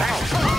Finish!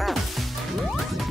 うん。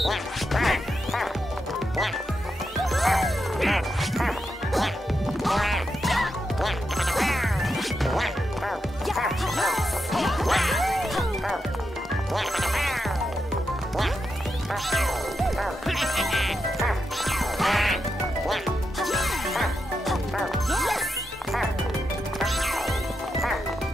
Start!